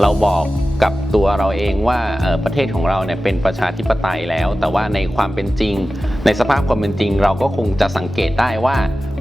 เราบอกกับตัวเราเองว่าประเทศของเราเนี่ยเป็นประชาธิปไตยแล้ว แต่ว่าในความเป็นจริง ในสภาพความเป็นจริง เราก็คงจะสังเกตได้ว่า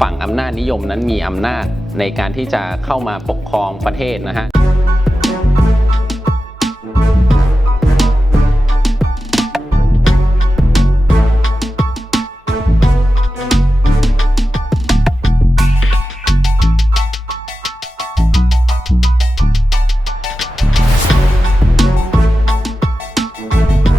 ฝั่งอำนาจนิยมนั้นมีอำนาจในการที่จะเข้ามาปกครองประเทศนะฮะ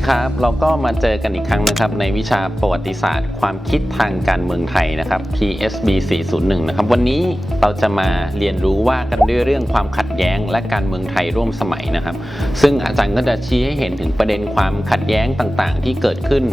ดีครับ เราก็มาเจอกันอีกครั้งนะครับ ในวิชาประวัติศาสตร์ ความคิดทางการเมืองไทยนะครับ PSB 401 นะครับ วันนี้เราจะมาเรียนรู้ว่ากันด้วยเรื่องความขัดแย้ง และการเมืองไทยร่วมสมัยนะครับ ซึ่งอาจารย์ก็จะชี้ให้เห็นถึงประเด็นความขัดแย้งต่างๆ ที่เกิดขึ้น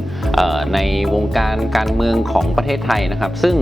ในวงการการเมืองของประเทศไทยนะครับ ซึ่ง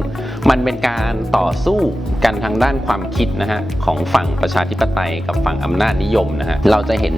มันเป็นการต่อสู้กันทางด้านความคิดนะฮะของฝั่งประชาธิปไตยกับฝั่งอำนาจนิยมนะฮะเราจะเห็น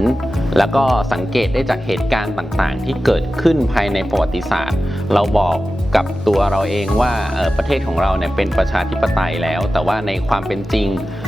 แล้วก็สังเกตได้จากเหตุการณ์ต่างๆ ที่เกิดขึ้นภายในประวัติศาสตร์ เราบอกกับตัวเราเองว่าออประเทศของเราเนี่ยเป็นประชาธิปไตยแล้ว แต่ว่าในความเป็นจริง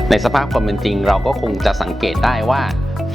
ในสภาพความเป็นจริง เราก็คงจะสังเกตได้ว่า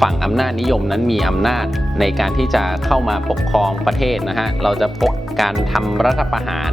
ฝั่งอำนาจนิยมนั้นมีอำนาจในการที่จะเข้ามาปกครองประเทศนะฮะ เราจะพบการทำรัฐประหาร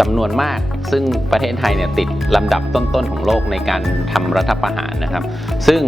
จำนวนมาก ซึ่งประเทศไทยเนี่ยติดลำดับต้นๆของโลกในการทำรัฐประหารนะครับ ซึ่ง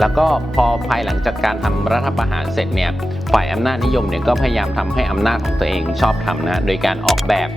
แล้วก็พอภายหลังจากการทำรัฐประหารเสร็จเนี่ยฝ่ายอำนาจนิยมเนี่ยก็พยายามทำให้อำนาจของตัวเองชอบทำนะโดยการออกแบบ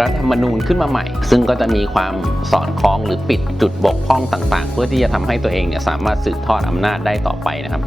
รัฐธรรมนูญขึ้นมาใหม่ ซึ่งก็จะมีความสอดคล้องหรือปิดจุดบกพร่องต่างๆ เพื่อที่จะทำให้ตัวเองเนี่ยสามารถสืบทอดอำนาจได้ต่อไปนะครับ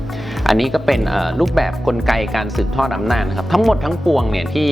อันนี้ก็เป็นรูปแบบกลไกการสืบทอดอำนาจนะครับทั้งหมดทั้งปวงเนี่ยที่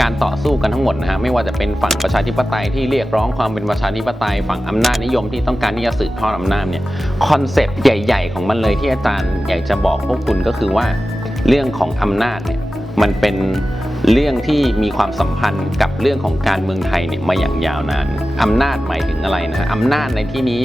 การต่อสู้กันทั้งหมดนะฮะไม่ว่าจะเป็นฝั่งประชาธิปไตยที่เรียกร้องความเป็นประชาธิปไตย ฝั่งอำนาจนิยมที่ต้องการที่จะสืบทอดอำนาจเนี่ยคอนเซปต์ใหญ่ ๆ ของมันเลยที่อาจารย์อยากจะบอกพวกคุณก็คือว่าเรื่องของอำนาจเนี่ย มันเป็นเรื่องที่มีความสัมพันธ์กับเรื่องของการเมืองไทยเนี่ยมาอย่างยาวนานอำนาจหมายถึงอะไรนะฮะอำนาจในที่นี้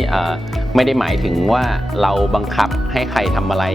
ไม่ได้หมายถึงว่าเราบังคับให้ใครทำอะไร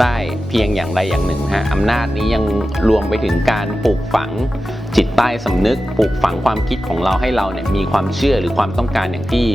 ได้เพียงอย่างใดอย่างหนึ่งฮะอำนาจนี้ยังรวมไปถึงการปลูกฝังจิตใต้สำนึก ปลูกฝังความคิดของเราให้เราเนี่ยมีความเชื่อหรือความต้องการอย่างที่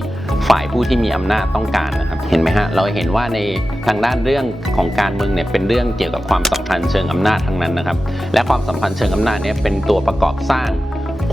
ฝ่ายผู้ที่มีอำนาจต้องการนะครับเห็นไหมฮะเราเห็นว่าในทางด้านเรื่องของการเมืองเนี่ยเป็นเรื่องเกี่ยวกับความสัมพันธ์เชิงอำนาจทั้งนั้นนะครับ และความสัมพันธ์เชิงอำนาจเนี่ยเป็นตัวประกอบสร้าง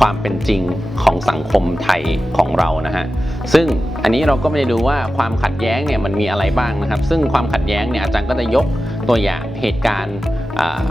ความเป็นจริงของสังคมไทยของเรานะฮะซึ่งอันนี้เราก็ไม่ได้ดูว่าความขัดแย้งเนี่ยมันมีอะไรบ้างนะครับ ซึ่งความขัดแย้งเนี่ยอาจารย์ก็จะยกตัวอย่างเหตุการณ์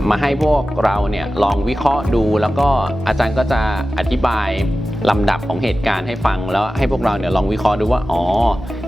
มาให้พวกเราเนี่ยลองวิเคราะห์ดู แล้วก็อาจารย์ก็จะอธิบายลำดับของเหตุการณ์ให้ฟัง แล้วให้พวกเราเนี่ยลองวิเคราะห์ดูว่าอ๋อ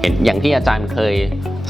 เห็นอย่างที่อาจารย์เคย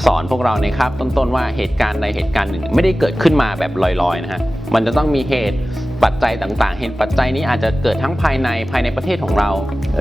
สอนพวกเราในคาบต้นๆว่าเหตุการณ์ใดเหตุการณ์หนึ่ง ไม่ได้เกิดขึ้นมาแบบลอยๆนะฮะมันจะต้องมีเหตุปัจจัยต่างๆ เหตุปัจจัยนี้อาจจะเกิดทั้งภายในภายในประเทศของเรา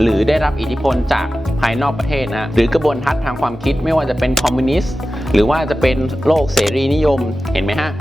หรือได้รับอิทธิพลจากภายนอกประเทศนะฮะหรือกระบวนทัศน์ทางความคิดไม่ว่าจะเป็นคอมมิวนิสต์หรือว่าจะเป็นโลกเสรีนิยมเห็นไหมฮะ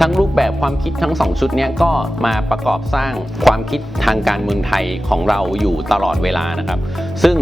ทั้งรูปแบบความคิดทั้งสองชุดนี้ก็มาประกอบสร้างความคิดทางการเมืองไทยของเราอยู่ตลอดเวลานะครับ ซึ่ง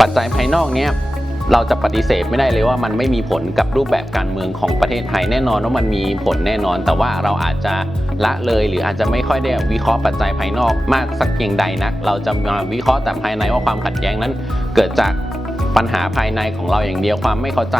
ปัจจัยภายนอกเนี้ยเราจะปฏิเสธไม่ได้เลยว่ามันไม่มีผลกับรูปแบบการเมืองของประเทศไทยแน่นอนว่ามันมีผลแน่นอน แต่ว่าเราอาจจะละเลยหรืออาจจะไม่ค่อยได้วิเคราะห์ปัจจัยภายนอกมากสักเพียงใดนัก เราจะมาวิเคราะห์แต่ภายในว่าความขัดแย้งนั้นเกิดจาก ปัญหาภายในของเราอย่างเดียวความไม่เข้าใจ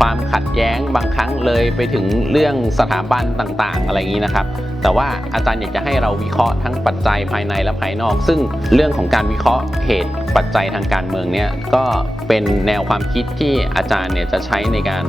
ความขัดแย้งบางครั้งเลยไปถึงเรื่องสถาบันต่างๆ อะไรอย่างนี้นะครับ แต่ว่าอาจารย์อยากจะให้เราวิเคราะห์ทั้งปัจจัยภายในและภายนอก ซึ่งเรื่องของการวิเคราะห์เหตุปัจจัยทางการเมืองเนี่ยก็เป็นแนวความคิดที่อาจารย์เนี่ยจะใช้ในการ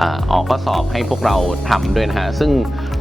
อออกข้อสอบให้พวกเราทำด้วยนะฮะซึ่ง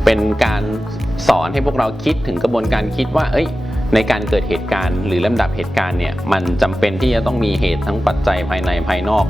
เป็นการสอนให้พวกเราคิดถึงกระบวนการคิดว่าเอ้ย ในการเกิดเหตุการณ์หรือลำดับเหตุการณ์เนี่ยมันจำเป็นที่จะต้องมีเหตุทั้งปัจจัยภายในภายนอก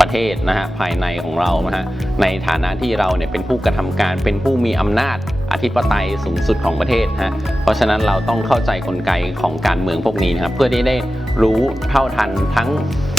ประเทศนะฮะภายในของเรานะฮะในฐานะที่เราเนี่ยเป็นผู้กระทำการ เป็นผู้มีอำนาจอธิปไตยสูงสุดของประเทศฮะเพราะฉะนั้นเราต้องเข้าใจกลไกของการเมืองพวกนี้นะครับเพื่อที่ได้ รู้เท่าทันทั้ง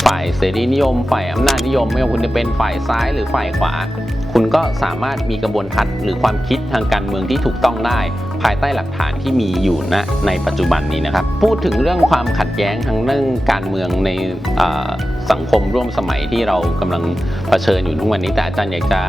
ฝ่ายเสรีนิยม ฝ่ายอำนาจนิยม ไม่ว่าคุณจะเป็นฝ่ายซ้ายหรือฝ่ายขวา คุณก็สามารถมีกระบวนทัศน์หรือความคิดทางการเมืองที่ถูกต้องได้ ภายใต้หลักฐานที่มีอยู่ณในปัจจุบันนี้นะครับ พูดถึงเรื่องความขัดแย้งทางเรื่องการเมืองในสังคมร่วมสมัยที่เรากำลังเผชิญอยู่ทุกวันนี้แต่อาจารย์อยากจะ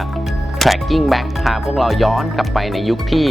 tracking back พาพวกเราย้อนกลับไปในยุคที่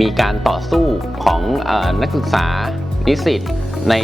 มีการต่อสู้ของอนักศึกษา นิสิตใน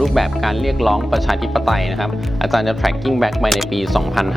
รูปแบบการเรียกร้องประชาธิปไตยนะครับ อาจารย์จะ tracking back ไปในปี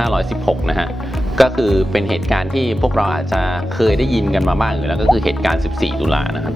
2516 นะฮะ ก็คือเป็นเหตุการณ์ที่พวกเราอาจจะเคยได้ยินกันมาบ้างอยู่แล้วก็คือเหตุการณ์ 14 ตุลานะครับ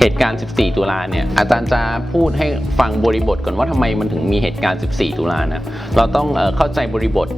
เหตุการณ์ 14 ตุลาเนี่ยอาจารย์จะพูดให้ฟังบริบทก่อนว่าทำไมมันถึงมีเหตุการณ์ 14 ตุลานะ เราต้องเข้าใจบริบท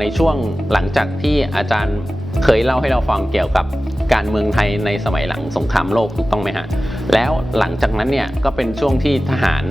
ในช่วงหลังจากที่อาจารย์ เคยเล่าให้เราฟังเกี่ยวกับการเมืองไทยในสมัยหลังสงครามโลกถูกต้องไหมฮะ แล้วหลังจากนั้นเนี่ยก็เป็นช่วงที่ทหาร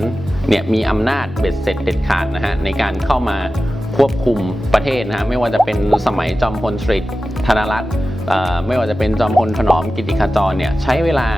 เนี่ยมีอำนาจเบ็ดเสร็จเด็ดขาดนะฮะในการเข้ามาควบคุมประเทศนะฮะไม่ว่าจะเป็นสมัยจอมพลสฤษดิ์ธนรัตน์เอ่อไม่ว่าจะเป็นจอมพลถนอมกิติขจรเนี่ยใช้เวลา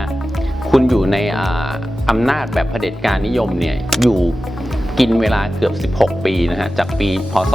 คุณอยู่ในอ่าอำนาจแบบเผด็จการนิยมเนี่ยอยู่ กินเวลาเกือบ 16 ปีนะฮะ จากปี พศ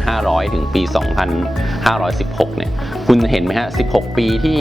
2500 ถึงปี 2516 เนี่ย คุณเห็นไหมฮะ 16 ปีที่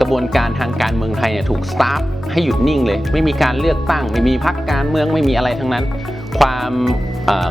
กระบวนการทางการเมืองไทยเนี่ยถูกสตาร์ฟให้หยุดนิ่งเลย ไม่มีการเลือกตั้ง ไม่มีพรรคการเมืองไม่มีอะไรทั้งนั้น ความ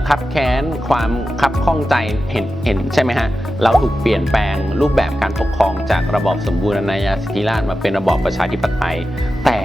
คับแค้น ความคับข้องใจเห็นเห็นใช่ไหมฮะ เราถูกเปลี่ยนแปลงรูปแบบการปกครองจากระบอบสมบูรณาญาสิทธิราชมาเป็นระบอบประชาธิปไตย แต่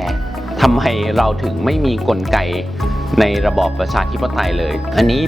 ทำไมเราถึงไม่มีกลไกในระบอบประชาธิปไตยเลย อันนี้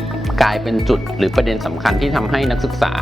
กลายเป็นจุดหรือประเด็นสำคัญที่ทำให้นักศึกษา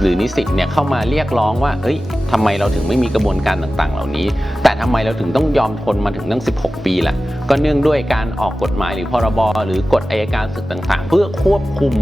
หรือนิสิตเนี่ยเข้ามาเรียกร้องว่า เอ้ยทำไมเราถึงไม่มีกระบวนการต่างๆ เหล่านี้ แต่ทำไมเราถึงต้องยอมทนมาถึงตั้ง 16 ปีล่ะ ก็เนื่องด้วยการออกกฎหมายหรือพรบหรือกฎอัยการศึกต่างๆ เพื่อควบคุม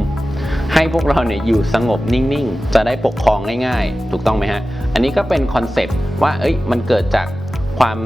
ให้พวกเราเนี่ยอยู่สงบนิ่งๆ จะได้ปกครองง่ายๆ ถูกต้องไหมฮะ อันนี้ก็เป็นคอนเซปต์ว่า เอ้ย มันเกิดจาก ความ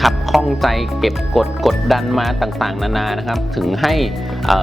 ขับข้องใจเก็บกดกดดันมาต่างๆ นานานะครับ ถึงให้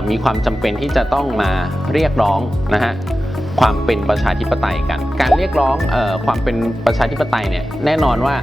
มีความจำเป็นที่จะต้องมาเรียกร้องนะฮะความเป็นประชาธิปไตยกัน การเรียกร้องอความเป็นประชาธิปไตยเนี่ยแน่นอนว่า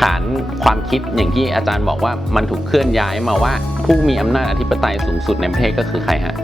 ฐานความคิดอย่างที่อาจารย์บอกว่ามันถูกเคลื่อนย้ายมาว่า ผู้มีอำนาจอธิปไตยสูงสุดในประเทศก็คือใครฮะ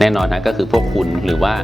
แน่นอนนะก็คือพวกคุณหรือว่า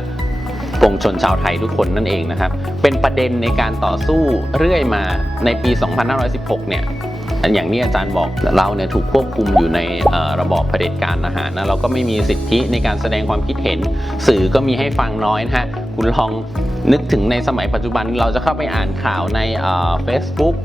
ปวงชนชาวไทยทุกคนนั่นเองนะครับ เป็นประเด็นในการต่อสู้เรื่อยมาในปี 2516 เนี่ยอย่างนี้อาจารย์บอกเราเนี่ยถูกควบคุมอยู่ในระบอบเผด็จการทหารนะเราก็ไม่มีสิทธิในการแสดงความคิดเห็น สื่อก็มีให้ฟังน้อยนะฮะ คุณลองนึกถึงในสมัยปัจจุบันเราจะเข้าไปอ่านข่าวในเฟซบุ๊ก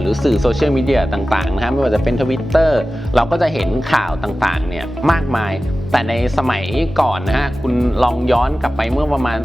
หรือสื่อโซเชียลมีเดียต่างๆนะฮะไม่ว่าจะเป็นทวิตเตอร์เราก็จะเห็นข่าวต่างๆเนี่ยมากมาย แต่ในสมัยก่อนนะฮะคุณลองย้อนกลับไปเมื่อประมาณ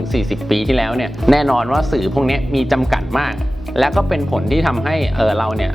3-40 ปีที่แล้วเนี่ยแน่นอนว่าสื่อพวกนี้มีจำกัดมาก และก็เป็นผลที่ทำให้เออเราเนี่ย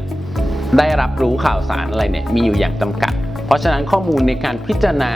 ได้รับรู้ข่าวสารอะไรเนี่ยมีอยู่อย่างจำกัด เพราะฉะนั้นข้อมูลในการพิจารณา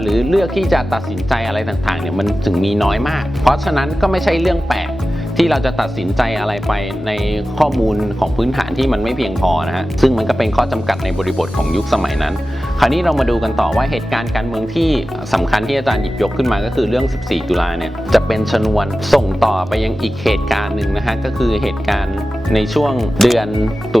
หรือเลือกที่จะตัดสินใจอะไรต่างๆเนี่ยมันถึงมีน้อยมาก เพราะฉะนั้นก็ไม่ใช่เรื่องแปลกที่เราจะตัดสินใจอะไรไปในข้อมูลของพื้นฐานที่มันไม่เพียงพอนะฮะซึ่งมันก็เป็นข้อจำกัดในบริบทของยุคสมัยนั้น คราวนี้เรามาดูกันต่อว่าเหตุการณ์การเมืองที่สำคัญที่อาจารย์หยิบยกขึ้นมาก็คือเรื่อง 14 ตุลาเนี่ยจะเป็นชนวนส่งต่อไปยังอีกเหตุการณ์หนึ่งนะฮะก็คือเหตุการณ์ ในช่วงเดือนตุ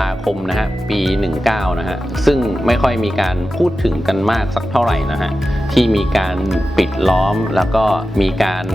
ลาคมนะฮะปี 19 นะฮะซึ่งไม่ค่อยมีการพูดถึงกันมากสักเท่าไหร่นะฮะที่มีการปิดล้อมแล้วก็มีการ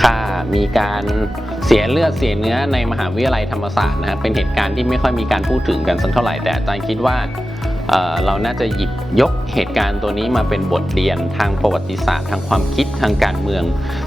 ฆ่ามีการเสียเลือดเสียเนื้อในมหาวิทยาลัยธรรมศาสตร์นะฮะเป็นเหตุการณ์ที่ไม่ค่อยมีการพูดถึงกันสักเท่าไหร่แต่อาจารย์คิดว่าเเราน่าจะหยิบยกเหตุการณ์ตัวนี้มาเป็นบทเรียนทางประวัติศาสตร์ ทางความคิดทางการเมือง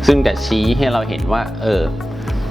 ซึ่งจะชี้ให้เราเห็นว่าเออ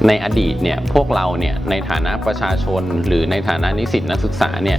ในอดีตเนี่ยพวกเราเนี่ยในฐานะประชาชน หรือในฐานะนิสิตนักศึกษาเนี่ย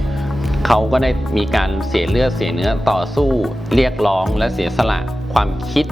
เขาก็ได้มีการเสียเลือดเสียเนื้อต่อสู้เรียกร้อง และเสียสละความคิด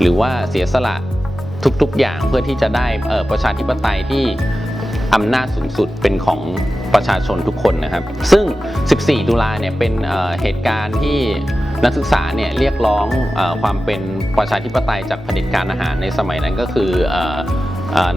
หรือว่าเสียสละทุกๆอย่างเพื่อที่จะได้เออประชาธิปไตยที่อำนาจสูงสุดเป็นของประชาชนทุกคนนะครับ ซึ่ง 14 ตุลาเนี่ยเป็นเเหตุการณ์ที่นักศึกษาเนี่ยเรียกร้องอความเป็นประชาธิปไตยจากเผด็จการอาหารในสมัยนั้นก็คืออ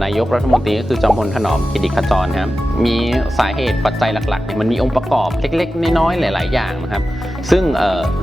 นายกรัฐมนตรีก็คือจอมพลถนอมกิติขจรครับมีสาเหตุปัจจัยหลักๆเนี่ยมันมีองค์ประกอบเล็กๆน้อยๆหลาย ๆ อย่างนะครับ ซึ่ง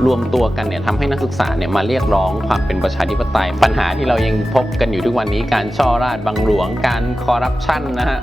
รวมตัวกันเนี่ยทำให้นักศึกษาเนี่ยมาเรียกร้องความเป็นประชาธิปไตย ปัญหาที่เรายังพบกันอยู่ทุกวันนี้การช่อราดบังหลวงการคอร์รัปชันนะฮะ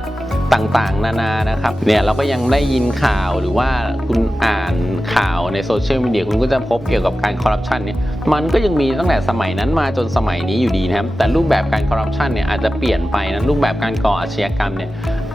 ต่างๆ นานานะครับเนี่ยเราก็ยังได้ยินข่าวหรือว่าคุณอ่านข่าวในโซเชียลมีเดียคุณก็จะพบเกี่ยวกับการคอร์รัปชันเนี่ยมันก็ยังมีตั้งแต่สมัยนั้นมาจนสมัยนี้อยู่ดีนะครับแต่รูปแบบการคอร์รัปชันเนี่ยอาจจะเปลี่ยนไปนะรูปแบบการก่ออาชญากรรมเนี่ย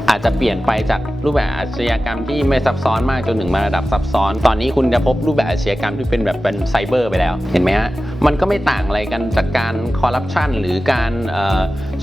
อาจจะเปลี่ยนไปจากรูปแบบอาชญากรรมที่ไม่ซับซ้อนมากจนถึงมาระดับซับซ้อน ตอนนี้คุณจะพบรูปแบบอาชญากรรมที่เป็นแบบเป็นไซเบอร์ไปแล้ว เห็นไหมฮะ มันก็ไม่ต่างอะไรกันจากการคอร์รัปชันหรือการ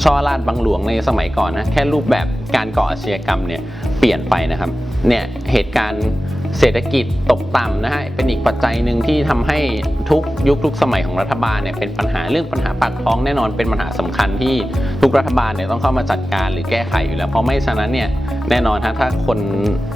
ช่อราดบังหลวงในสมัยก่อนนะ แค่รูปแบบการก่ออาชญากรรมเนี่ยเปลี่ยนไปนะครับ เนี่ยเหตุการณ์ เศรษฐกิจตกต่ำนะฮะเป็นอีกปัจจัยหนึ่งที่ทำให้ทุกยุคทุกสมัยของรัฐบาลเนี่ยเป็นปัญหาเรื่องปัญหาปากท้องแน่นอนเป็นปัญหาสำคัญที่ทุกรัฐบาลเนี่ยต้องเข้ามาจัดการหรือแก้ไขอยู่แล้วเพราะไม่ฉะนั้นเนี่ยแน่นอนฮะถ้าคน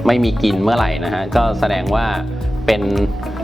ไม่มีกินเมื่อไหร่นะฮะก็แสดงว่าเป็น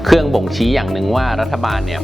เครื่องบ่งชี้อย่างหนึ่งว่ารัฐบาลเนี่ย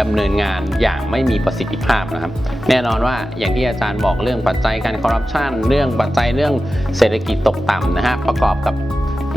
ดำเนินงานอย่างไม่มีประสิทธิภาพนะครับ แน่นอนว่าอย่างที่อาจารย์บอกเรื่องปัจจัยการคอร์รัปชันเรื่องปัจจัยเรื่องเศรษฐกิจตกต่ำนะฮะประกอบกับ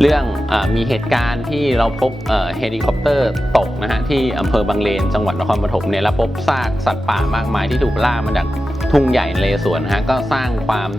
เรื่องอมีเหตุการณ์ที่เราพบเฮลิคอปเตอร์ตกนะฮะที่อำเภอบางเลน จังหวัดนครปฐมเนี่ยแล้วพบซากสัตว์ป่ามากมายที่ถูกล่ามาจากทุ่งใหญ่เลสวนนะฮะก็สร้างความ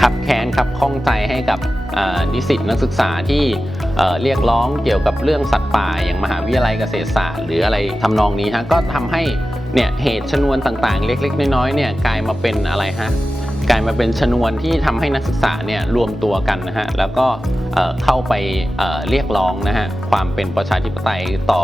ขับแค้นขับข้องใจให้กับนิสิตนักศึกษาที่เรียกร้องเกี่ยวกับเรื่องสัตว์ป่า อย่างมหาวิทยาลัยเกษตรศาสตร์ หรืออะไรทำนองนี้ฮะก็ทำให้เนี่ยเหตุชนวนต่างๆ เล็ก ๆ น้อยๆเนี่ยกลายมาเป็นอะไรฮะ กลายมาเป็นชนวนที่ทำให้นักศึกษาเนี่ยรวมตัวกันนะฮะแล้วก็เข้าไปเรียกร้องนะฮะความเป็นประชาธิปไตยต่อ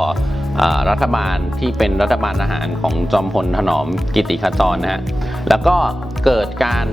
อรัฐบาลที่เป็นรัฐบาลทหารของจอมพลถนอมกิติขจรนะฮะแล้วก็เกิดการ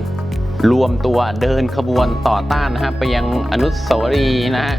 รวมตัวเดินขบวนต่อต้านนะฮะไปยังอนุสาวรีย์นะฮะ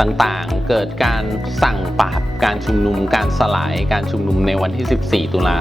ต่างๆ เกิดการสั่งปราบการชุมนุม การสลายการชุมนุมในวันที่ 14 ตุลา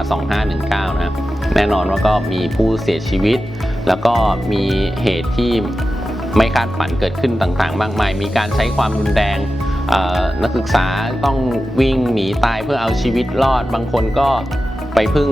2519 นะฮะแน่นอนว่าก็มีผู้เสียชีวิต แล้วก็มีเหตุที่ไม่คาดฝันเกิดขึ้นต่างๆ มากมาย มีการใช้ความรุนแรงนักศึกษาต้องวิ่งหนีตายเพื่อเอาชีวิตรอด บางคนก็ไปพึ่ง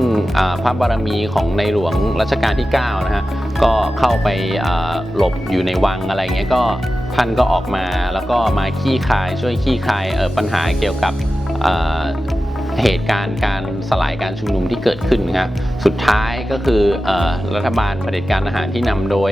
พระบารมีของในหลวงรัชกาลที่ 9 นะฮะ ก็เข้าไปหลบอยู่ในวังอะไรเงี้ย ก็ท่านก็ออกมาแล้วก็มาขี้คายช่วยขี้คายปัญหาเกี่ยวกับ เหตุการณ์การสลายการชุมนุมที่เกิดขึ้นนะครับสุดท้ายก็คืออรัฐบาลเผด็จการทหารที่นำโดย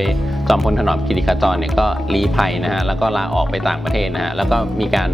จอมพลถนอมกิติขจรเนี่ยก็รีภัยนะฮะแล้วก็ลาออกไปต่างประเทศนะฮะแล้วก็มีการ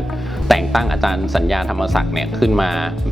แต่งตั้งอาจารย์สัญญาธรรมศักดิ์เนี่ยขึ้นมา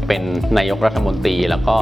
เป็นนายกรัฐมนตรี แล้วก็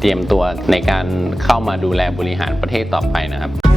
เตรียมตัวในการเข้ามาดูแลบริหารประเทศต่อไปนะครับ